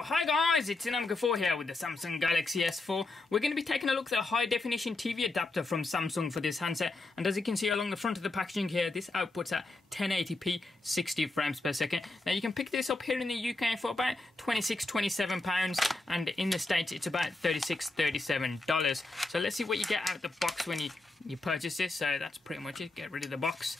Hi guys, it's Inam Ghafoor here with the Samsung Galaxy S4. We're going to be taking a look at the high definition TV adapter from Samsung for this handset. And as you can see along the front of the packaging here, this outputs at 1080p 60 frames per second. Now you can pick this up here in the UK for about 26, 27 pounds. And in the States, it's about 36, 37 dollars. So let's see what you get out of the box when you you purchase this so that's pretty much it. Get rid of the box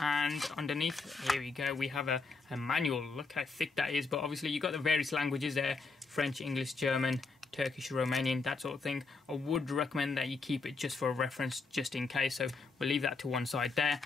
and underneath here we go. We have a, a manual. Look how thick that is but obviously you've got the various languages there. French English German Turkish Romanian that sort of thing. I would recommend that you keep it just for a reference just in case. So we'll leave that to one side there.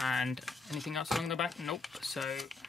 And anything else along the back? Nope. So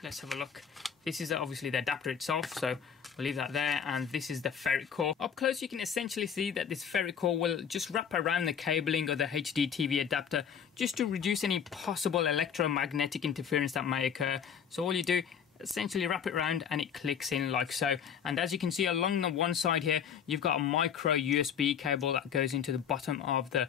let's have a look. This is obviously the adapter itself so We'll leave that there and this is the ferrite core. Up close you can essentially see that this ferrite core will just wrap around the cabling of the HD TV adapter just to reduce any possible electromagnetic interference that may occur. So all you do essentially wrap it around and it clicks in like so and as you can see along the one side here you've got a micro USB cable that goes into the bottom of the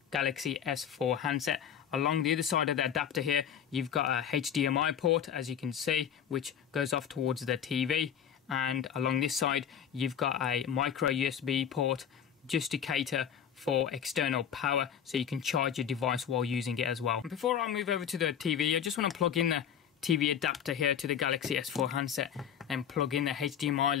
Galaxy S4 handset along the other side of the adapter here you've got a HDMI port as you can see which goes off towards the TV and along this side you've got a micro USB port just to cater for external power so you can charge your device while using it as well. Before I move over to the TV I just want to plug in the TV adapter here to the Galaxy S4 handset and plug in the HDMI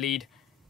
lead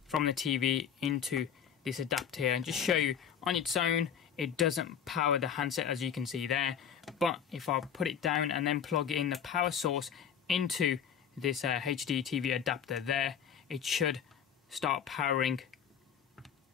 from the TV into this adapter here and just show you on its own it doesn't power the handset as you can see there but if I put it down and then plug in the power source into this uh, HD TV adapter there it should start powering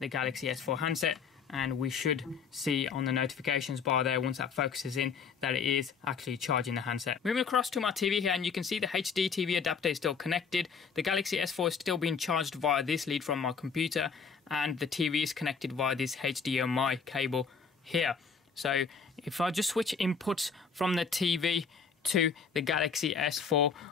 the Galaxy S4 handset and we should see on the notifications bar there once that focuses in that it is actually charging the handset. Moving across to my TV here and you can see the HD TV adapter is still connected. The Galaxy S4 is still being charged via this lead from my computer and the TV is connected via this HDMI cable here. So if I just switch inputs from the TV to the Galaxy S4,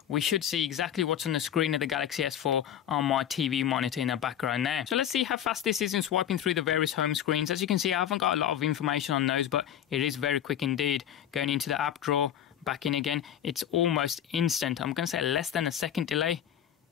we should see exactly what's on the screen of the Galaxy S4 on my TV monitor in the background there. So let's see how fast this is in swiping through the various home screens. As you can see, I haven't got a lot of information on those, but it is very quick indeed. Going into the app drawer, back in again, it's almost instant. I'm going to say less than a second delay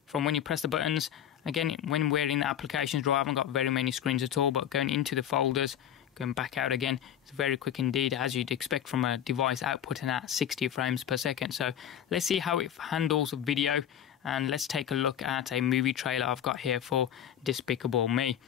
from when you press the buttons. Again, when we're in the applications drawer, I haven't got very many screens at all, but going into the folders, going back out again. It's very quick indeed, as you'd expect from a device outputting at 60 frames per second. So let's see how it handles video, and let's take a look at a movie trailer I've got here for Despicable Me.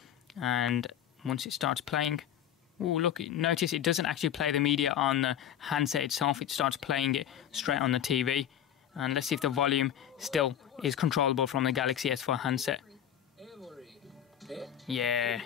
And once it starts playing, oh look, notice it doesn't actually play the media on the handset itself, it starts playing it straight on the TV. And let's see if the volume still is controllable from the Galaxy S4 handset. Eh? Yeah,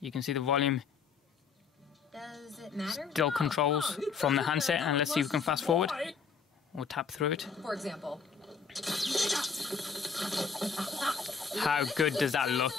you can see the volume still controls from the handset and let's see if we can fast forward or tap through it. For example. How good does that look?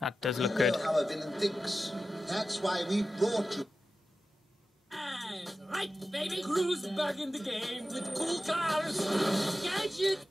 That does look good. How a villain thinks. That's why we brought you right, baby. Cruise back in the game with cool cars, gadgets.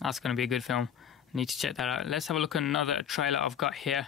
That's going to be a good film. Need to check that out. Let's have a look at another trailer I've got here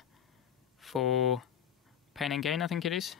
for Pain and Gain, I think it is.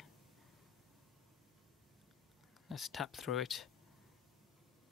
Let's tap through it.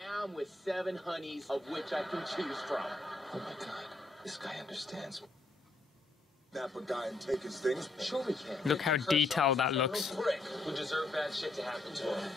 Now I'm with seven honeys of which I can choose from. Oh my god, this guy understands. Nap a guy and take his things. Sure we can. Look how detailed that looks. Prick who deserve bad shit to happen to him.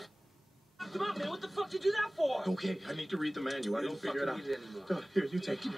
Come on, man. What the fuck did you do that for? Okay, I need to read the manual. I don't figure it out. It Uh, here, you take it.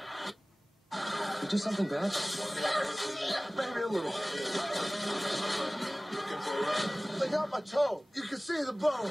You do something bad? Maybe a little. They got my toe. You can see the bone.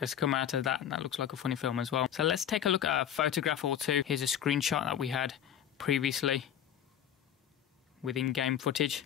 Let's come out of that, and that looks like a funny film as well. So let's take a look at a photograph or two. Here's a screenshot that we had previously with in-game footage.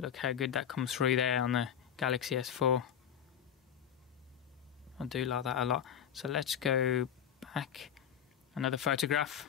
Look how good that comes through there on the Galaxy S4. I do like that a lot. So let's go back. Another photograph.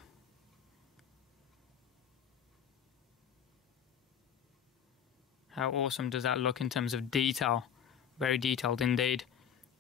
How awesome does that look in terms of detail? Very detailed indeed.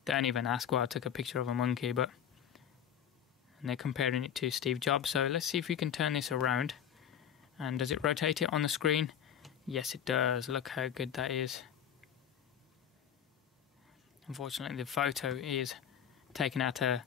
Don't even ask why I took a picture of a monkey, but and they're comparing it to Steve Jobs. So let's see if we can turn this around. And does it rotate it on the screen? Yes, it does. Look how good that is. Unfortunately, the photo is taken at a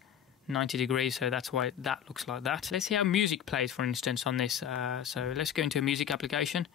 90 degrees, so that's why that looks like that. Let's see how music plays, for instance, on this. Uh, so let's go into a music application,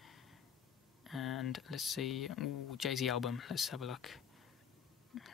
and let's see, ooh, Jay Z album. Let's have a look.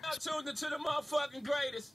I tuned into the motherfucking greatest.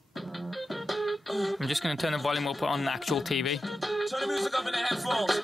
I'm just going to turn the volume up on the actual TV. Turn the music up in the headphones.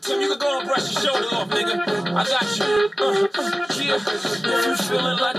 Tim, you can go and brush your shoulder off, nigga. I got you. Uh, uh, yeah. If you feeling like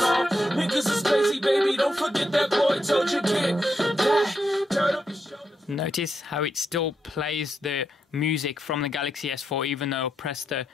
brush your shoulders off. Niggas is crazy, baby. Don't forget that boy told you kid. That, turn up your shoulders. Notice how it still plays the music from the Galaxy S4 even though I pressed the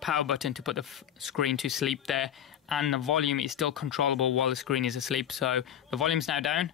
power button to put the f- screen to sleep there and the volume is still controllable while the screen is asleep so the volume's now down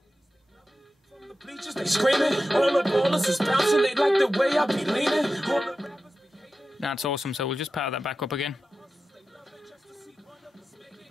The bleachers, they screaming. All the ballers is bouncing. They like the way I be leaning. All the rappers that's awesome so we'll just power that back up again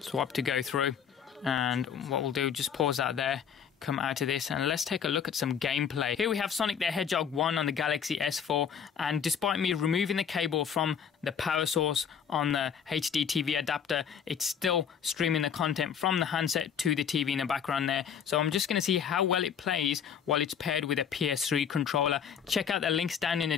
swap to go through. And what we'll do just pause that there come out of this and let's take a look at some gameplay. Here we have sonic the hedgehog 1 on the galaxy s4 and despite me removing the cable from the power source on the hd tv adapter it's still streaming the content from the handset to the tv in the background there. So i'm just going to see how well it plays while it's paired with a ps3 controller. Check out the links down in the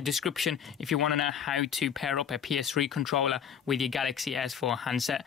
description if you want to know how to pair up a ps3 controller with your galaxy s4 handset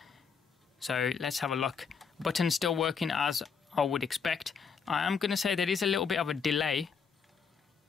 so let's have a look. Button still working as I would expect. I am going to say there is a little bit of a delay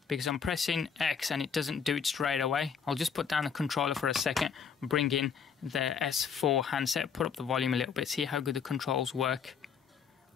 because I'm pressing X and it doesn't do it straight away. I'll just put down the controller for a second, bring in the S4 handset, put up the volume a little bit, see how good the controls work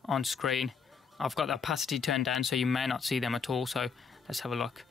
on screen. I've got the opacity turned down so you may not see them at all, so let's have a look.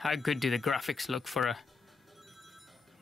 How good do the graphics look for a.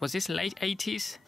Was this late 80s?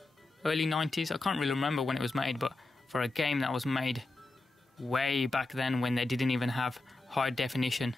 Early 90s? I can't really remember when it was made, but for a game that was made way back then when they didn't even have high definition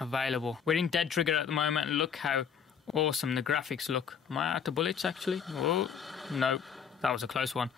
available. We're in Dead Trigger at the moment. Look how awesome the graphics look. Am I out of bullets actually? Oh, no. That was a close one.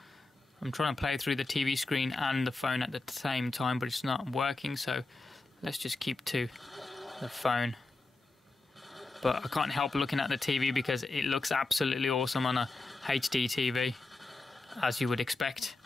I'm trying to play through the TV screen and the phone at the same time, but it's not working, so let's just keep to the phone but I can't help looking at the TV because it looks absolutely awesome on a HD TV, as you would expect.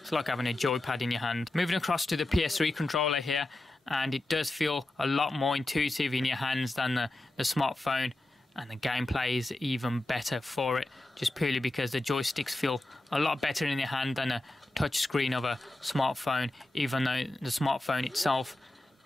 It's like having a joypad in your hand. Moving across to the PS3 controller here, and it does feel a lot more intuitive in your hands than the, the smartphone, and the gameplay is even better for it, just purely because the joysticks feel a lot better in your hand than a touch screen of a smartphone, even though the smartphone itself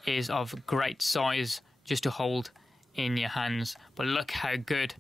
is of great size just to hold in your hands. But look how good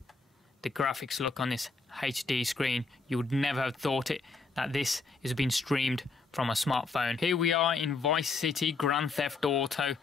the graphics look on this HD screen. You would never have thought it that this is being streamed from a smartphone. Here we are in Vice City Grand Theft Auto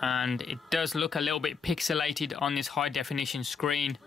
and it does look a little bit pixelated on this high definition screen.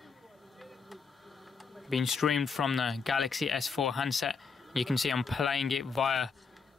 Being streamed from the Galaxy S4 handset. You can see I'm playing it via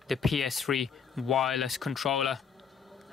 the PS3 wireless controller.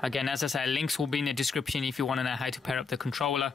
Again, as I say, links will be in the description if you want to know how to pair up the controller.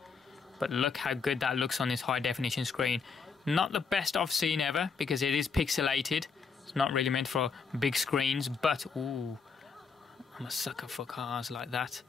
But look how good that looks on this high definition screen. Not the best I've seen ever because it is pixelated. It's not really meant for big screens, but ooh, I'm a sucker for cars like that.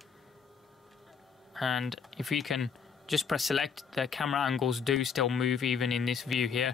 And if you can just press select, the camera angles do still move even in this view here.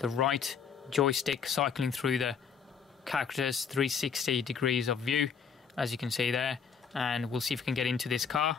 The right joystick cycling through the characters 360 degrees of view as you can see there. And we'll see if we can get into this car.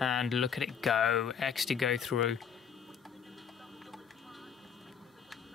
And look at it go. X to go through.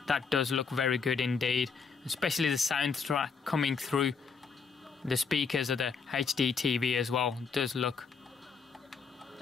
That does look very good indeed. Especially the soundtrack coming through. The speakers of the HD TV as well does look.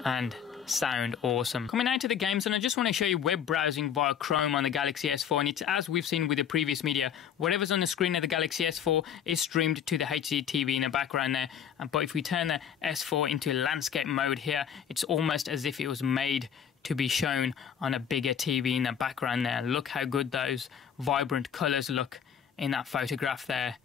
And sound awesome. Coming now to the games, and I just want to show you web browsing via Chrome on the Galaxy S4, and it's as we've seen with the previous media, whatever's on the screen of the Galaxy S4 is streamed to the HD TV in the background there. Uh, but if we turn the S4 into landscape mode here, it's almost as if it was made to be shown on a bigger TV in the background there. Look how good those vibrant colours look in that photograph there.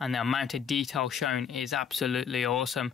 And the amount of detail shown is absolutely awesome.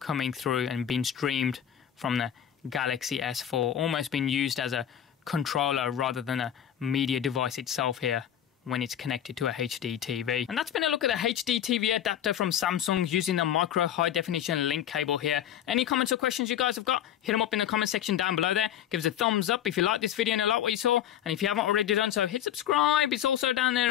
Coming through and being streamed from the Galaxy S4, almost being used as a controller rather than a media device itself here when it's connected to a HD TV. And that's been a look at the HD TV adapter from Samsung using the micro high definition link cable here. Any comments or questions you guys have got, hit them up in the comment section down below there. Give us a thumbs up if you like this video and like what you saw. And if you haven't already done so, hit subscribe. It's also down there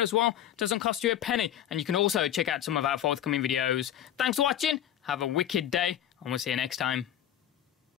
as well. Doesn't cost you a penny. And you can also check out some of our forthcoming videos. Thanks for watching. Have a wicked day, and we'll see you next time.